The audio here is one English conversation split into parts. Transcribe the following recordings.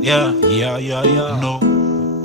Yeah, Yeah, yeah, yeah. no.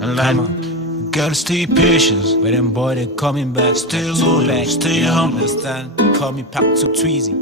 And like, gotta stay patient. But them boy, they coming back. Stay loyal, back. stay You humble. Understand? Call me Pac 2 Tweezy.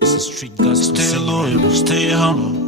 This is street gospel. Stay loyal, stay humble.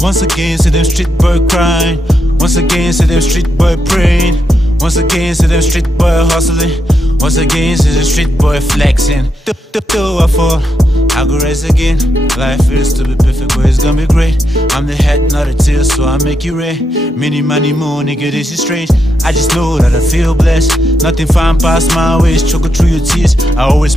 Once again, see them street boy crying. Once again, see them street boy praying. Once again, see them street boy hustling. Once again, see the street boy flexing. Do, do, do I fall? I go rise again. Life feels to be perfect, but it's gonna be great. I'm the head, not the tail, so I make you red. Many, money, more, nigga, this is strange. I just know that I feel blessed. Nothing fine past my ways, choke through your tears. I always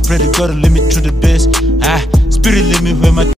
pray to God to me through the best. Ah, spirit me where my